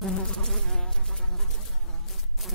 Thank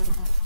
you.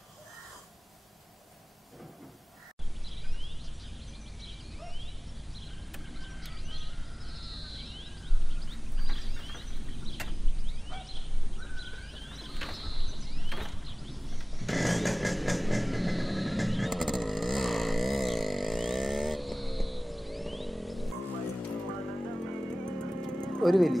ഒരു വലി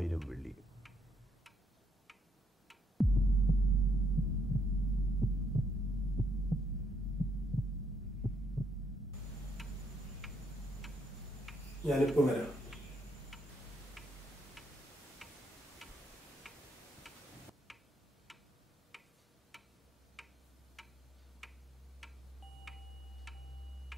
ആയിരം വെള്ളി. ഞാനിപ്പോൾ വരാം.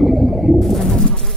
な。